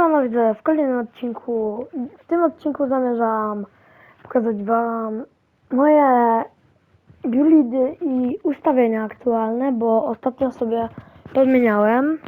Siemano widzę, w kolejnym odcinku, w tym odcinku zamierzam pokazać wam moje buildy i ustawienia aktualne, bo ostatnio sobie podmieniałem.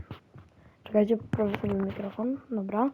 Czekajcie, poprawię sobie mikrofon, dobra.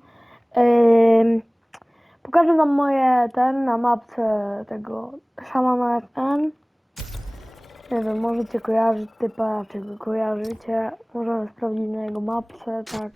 Pokażę wam moje, ten, na mapce tego Shamana FN. Nie wiem, możecie kojarzyć typa, czy go kojarzycie. Możemy sprawdzić na jego mapce, tak.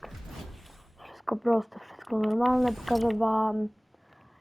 Wszystko proste, wszystko normalne. Pokażę wam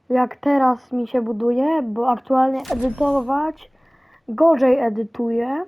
jak teraz mi się buduje, bo aktualnie edytować gorzej edytuję,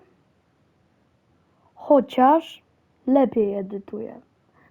chociaż lepiej edytuję.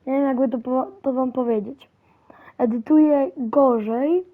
Nie wiem jakby to, to wam powiedzieć. Edytuję gorzej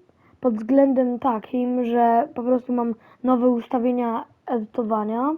pod względem takim, że po prostu mam nowe ustawienia edytowania,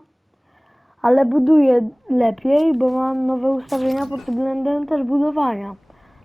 ale buduję lepiej, bo mam nowe ustawienia pod względem też budowania.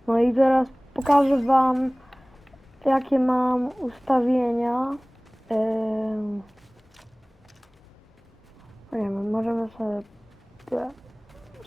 No i teraz pokażę Wam, jakie mam ustawienia. No nie wiem, możemy sobie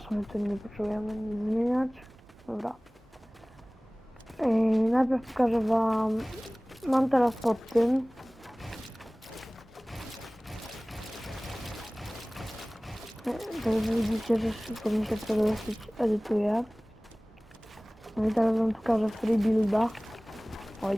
sumie tu nie potrzebujemy nic zmieniać. Dobra. Yy, najpierw pokażę Wam, mam teraz pod tym. Yy, Teraz widzicie, że szybko mi się to dosyć edytuje. No i teraz wam pokażę free builda. Oj.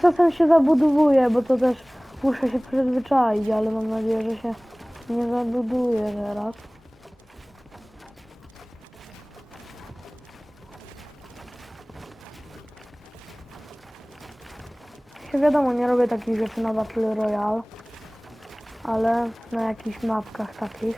Czasem się zabudowuje, bo to też muszę się przyzwyczaić, ale mam nadzieję, że się nie zabuduje teraz. Się wiadomo, nie robię takich rzeczy na Battle Royale, ale na jakichś mapkach takich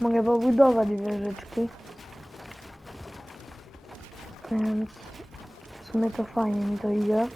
mogę pobudować wieżyczki. Więc w sumie to fajnie mi to idzie.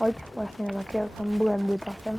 Oj, właśnie takie są błędy czasem.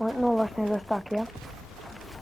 O, No właśnie też takie.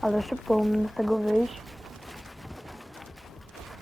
Ale szybko umiem z tego wyjść.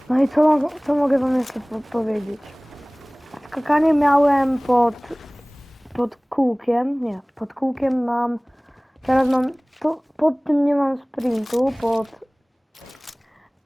No i co, co mogę wam jeszcze po powiedzieć? Skakanie miałem pod, pod kółkiem. Nie, pod kółkiem mam. Teraz mam. To, pod tym nie mam sprintu. Pod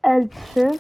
L3.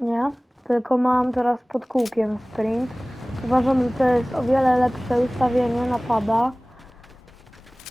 Nie, tylko mam teraz pod kółkiem sprint. Uważam, że to jest o wiele lepsze ustawienie napada.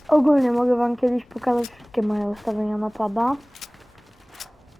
Ogólnie mogę wam kiedyś pokazać wszystkie moje ustawienia napada.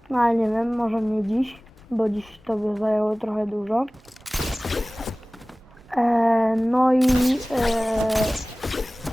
No ale nie wiem, może nie dziś, bo dziś to by zajęło trochę dużo. E, no i e,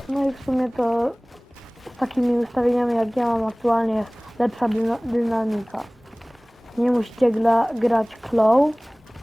no i w sumie to z takimi ustawieniami jak ja mam aktualnie jest lepsza dyna dynamika. Nie musicie gra, grać claw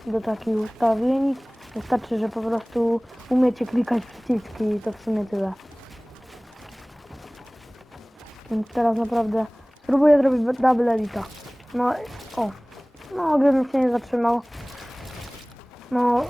do takich ustawień. Wystarczy, że po prostu umiecie klikać przyciski i to w sumie tyle. Więc teraz naprawdę spróbuję zrobić double edita. No, o, no, gdybym się nie zatrzymał. No,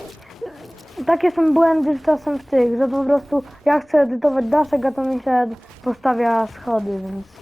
takie są błędy czasem w tych, że po prostu ja chcę edytować daszek, a to mi się postawia schody, więc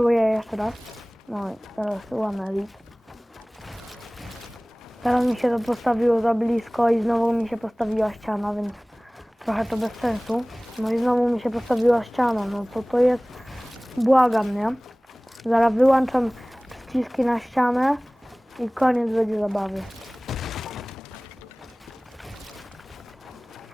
spróbuję jeszcze raz. No teraz edit. Teraz mi się to postawiło za blisko i znowu mi się postawiła ściana, więc trochę to bez sensu. No i znowu mi się postawiła ściana, no to to jest, błagam, nie? Zaraz wyłączam przyciski na ścianę i koniec będzie zabawy.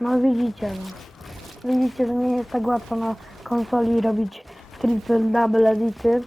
No widzicie, no. Widzicie, że nie jest tak łatwo na konsoli robić triple double edity.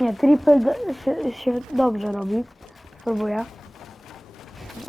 Nie, triple się, się dobrze robi. Spróbuję.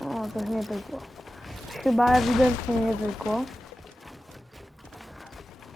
O, to nie pykło. Chyba ewidentnie nie pykło.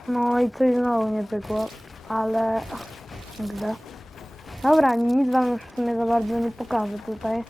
No i coś znowu nie pykło, ale... Gdzie? Dobra, nic wam już w sumie za bardzo nie pokażę tutaj,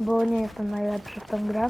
bo nie jestem najlepszy w tę grę,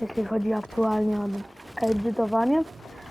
jeśli chodzi aktualnie o edytowanie.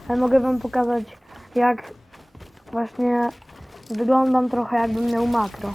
Ale mogę wam pokazać, jak właśnie wyglądam trochę jakbym miał makro.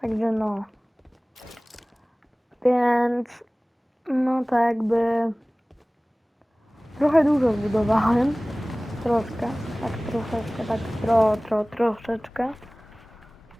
Także no. Więc no tak jakby trochę dużo zbudowałem. Troszkę. Tak troszeczkę, tak tro, tro, troszeczkę.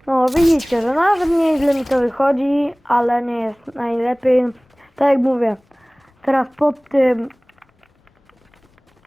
No widzicie, że nawet nieźle mi to wychodzi, ale nie jest najlepiej. Tak jak mówię, teraz pod tym,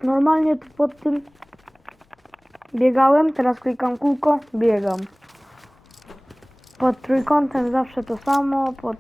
normalnie tu pod tym biegałem, teraz klikam kółko, biegam. Pod trójkątem zawsze to samo, pod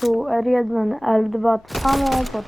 tu R1, L2 to samo, pod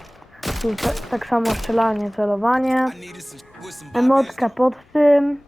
tu ta- tak samo strzelanie, celowanie. Emotka pod tym.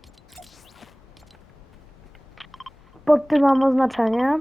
Pod tym mam oznaczenie.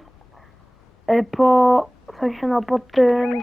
E, Po, w sensie no pod tym,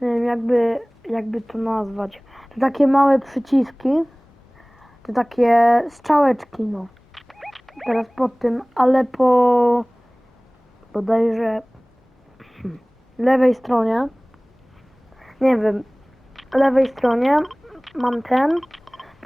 nie wiem jakby, jakby to nazwać. To takie małe przyciski. To takie strzałeczki, no. Teraz pod tym, ale po bodajże lewej stronie, nie wiem, lewej stronie mam ten,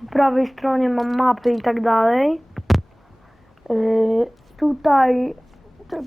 po prawej stronie mam mapy i tak dalej. Yy, tutaj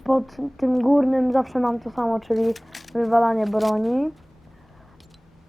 pod tym górnym zawsze mam to samo, czyli wywalanie broni.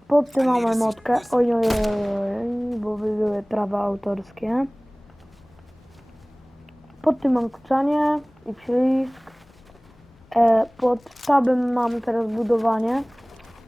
Pod tym mam emotkę. Oj, oj, oj, bo by były prawa autorskie. Pod tym mam kucanie i przycisk. E, pod tabem mam teraz budowanie.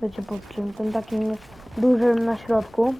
Wiecie pod czym? Tym takim dużym na środku.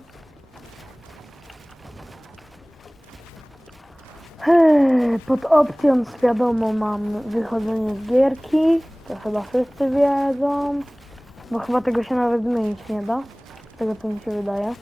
Pod opcją wiadomo mam wychodzenie z gierki. To chyba wszyscy wiedzą. Bo chyba tego się nawet zmienić nie da. Z tego co mi się wydaje.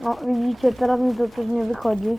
No widzicie, teraz mi to coś nie wychodzi.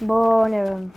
Bo nie wiem.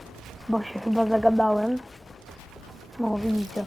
Bo się chyba zagadałem. No widzicie.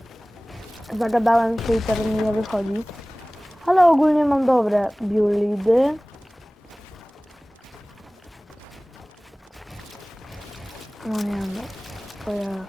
Zagadałem się i teraz mi nie wychodzi. Ale ogólnie mam dobre buildy. No nie no, to ja.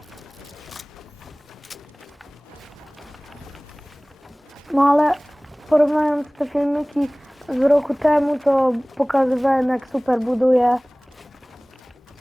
No ale porównując te filmiki z roku temu, to pokazywałem jak super buduję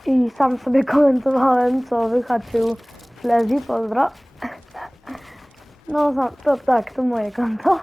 i sam sobie komentowałem, co wyhaczył Flezi, pozdro. No to tak, to moje konto.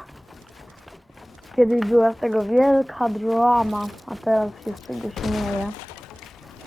Kiedyś była z tego wielka drama, a teraz się z tego śmieję.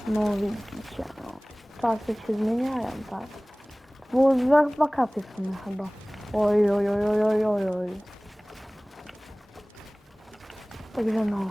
No widzicie, no. Czasy się zmieniają, tak. Było w wakacje w sumie chyba. Oj, oj, oj, oj, oj, oj, oj. Także no.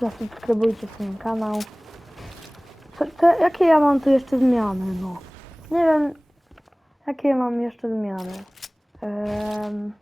Zasubskrybujcie ten kanał. Co, jakie ja mam tu jeszcze zmiany, no? Nie wiem, jakie ja mam jeszcze zmiany. Ehm...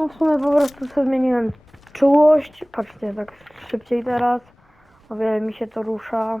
No w sumie po prostu sobie zmieniłem czułość. Patrzcie, tak szybciej teraz. O wiele mi się to rusza.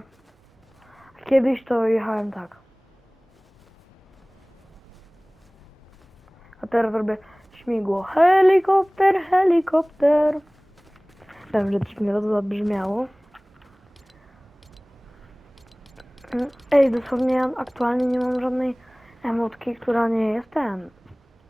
Kiedyś to jechałem tak. A teraz robię śmigło. Helikopter, helikopter. Wiem, że coś mi to zabrzmiało. Ej, dosłownie ja aktualnie nie mam żadnej emotki, która nie jest ten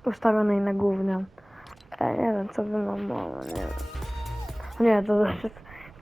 ustawionej na głównie. Ja nie wiem, co wy mam mowa, nie wiem. Nie, to też jest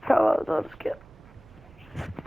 prawo autorskie.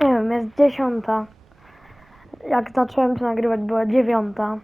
Nie wiem, jest dziesiąta. Jak zacząłem to nagrywać, była dziewiąta.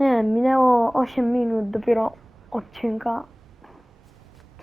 Nie wiem, minęło 8 minut dopiero odcinka.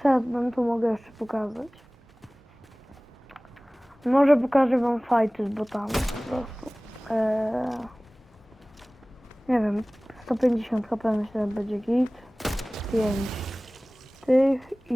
Ja wam tu mogę jeszcze pokazać? Może pokażę wam fajty z botami po prostu. Eee, nie wiem, 150 HP myślę będzie git. 5 tych i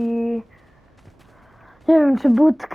nie wiem czy bots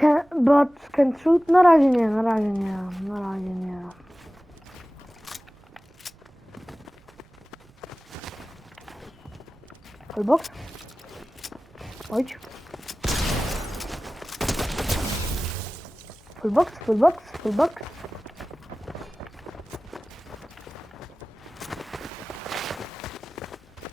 can shoot? Na razie nie, na razie nie, na razie nie. Fullbox? Oj. Fullbox, fullbox, fullbox.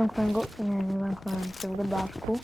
Zamknąłem. Nie, nie zamknąłem się w gadaszku.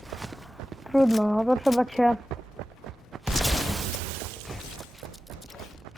Trudno, no to trzeba cię.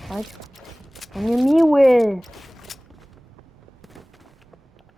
Chodź. To niemiły!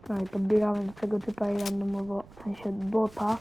No i podbiegamy do tego typa i randomowo, w sensie bota.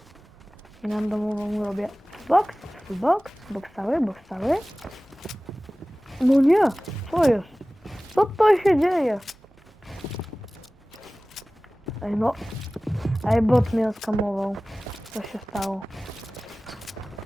I randomowo mu robię box, box, box cały, box cały. No nie, co jest? Co to się dzieje? Ej no. Ej, bot mnie oskamował. Co się stało?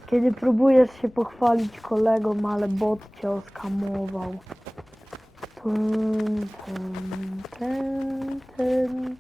Kiedy próbujesz się pochwalić kolegom, ale bot cię oskamował. Tum, tum, tum, tum.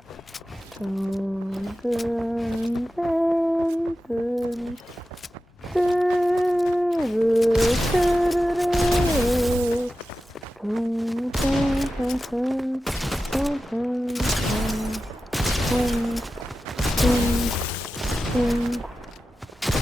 Tum, tum, tum.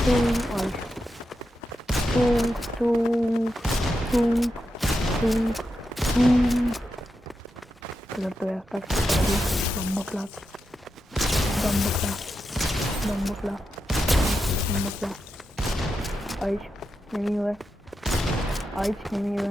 Tum, oj. Tum, tum, tum, tum, tum. Żartuję, tak robi. Bomboklat. Bomboklat. Bomboklat. Bomboklat. Ojdź, niemiłe. Ojdź, niemiłe.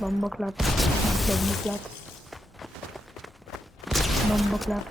Bomboklat. Bomboklat. Bomboklat.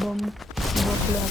Bomboklat.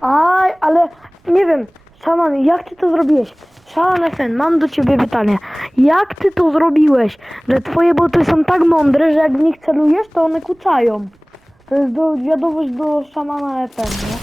Aj, ale nie wiem, Szaman, jak ty to zrobiłeś? Szaman FN, mam do ciebie pytanie. Jak ty to zrobiłeś, że twoje boty są tak mądre, że jak w nich celujesz, to one kucają? To jest do, wiadomość do Szamana FN, nie?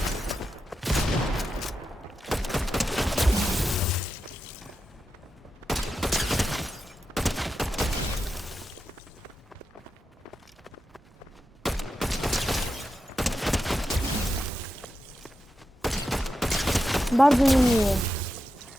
Bardzo mi miło.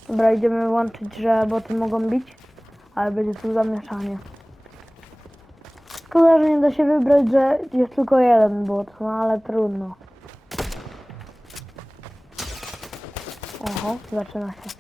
Dobra, idziemy łączyć, że boty mogą bić, ale będzie tu zamieszanie. Szkoda, że nie da się wybrać, że jest tylko jeden bot, no ale trudno. Oho, zaczyna się.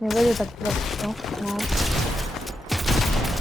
Nie będzie tak prosto, no.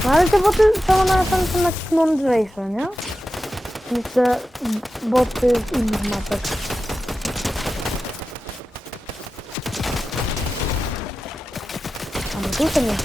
No ale te boty są na są jakieś mądrzejsze, nie? Niż te boty z innych mapek. A no tutaj nie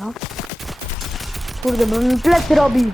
no. Kurde, bo mi plecy robi.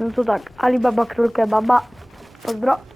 No to tak, Alibaba Król Kebaba. Pozdro.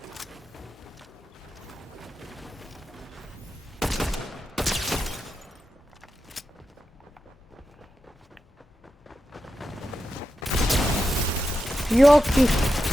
Joki,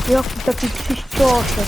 joki taki czyścioszek.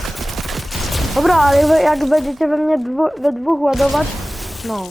Dobra, ale wy- jak będziecie we mnie dwu, we dwóch ładować, no,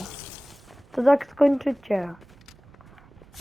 to tak skończycie.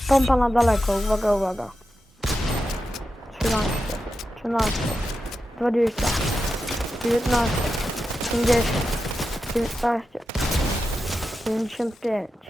Pompa na daleko, uwaga, uwaga. 13, 13, 20, 19, 50, 19, 55.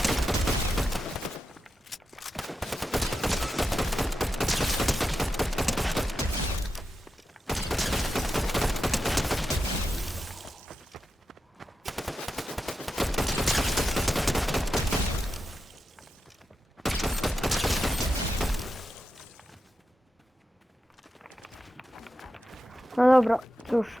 No dobra, cóż.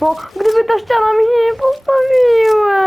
Bo gdyby ta ściana mi nie postawiła.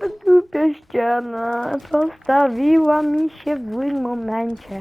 Ta głupia ściana postawiła mi się w złym momencie.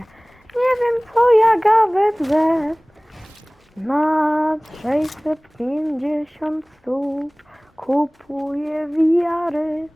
Nie wiem co ja gawę Na 650 stóp kupuję wiary.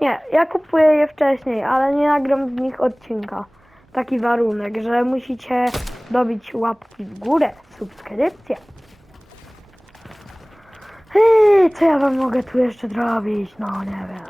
Nie, ja kupuję je wcześniej, ale nie nagram z nich odcinka. Taki warunek, że musicie dobić łapki w górę, subskrypcję. Ej, co ja wam mogę tu jeszcze zrobić? No nie wiem.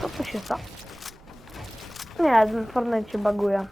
Co tu się stało? Nie, Fortnite się baguje.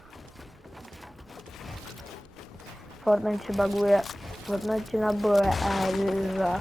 Fortnite się baguje. Fortnite się nabuje. Eee, że-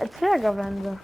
E, Co ja go będę?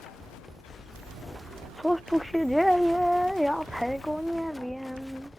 Coś tu się dzieje, ja tego nie wiem.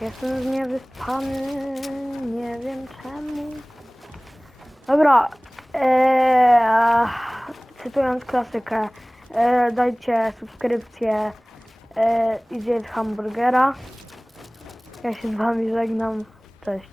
Jestem niewyspany, nie wiem czemu. Dobra, eee, cytując klasykę, e, dajcie subskrypcję e, i zjedz hamburgera. Ja się z wami żegnam. Cześć.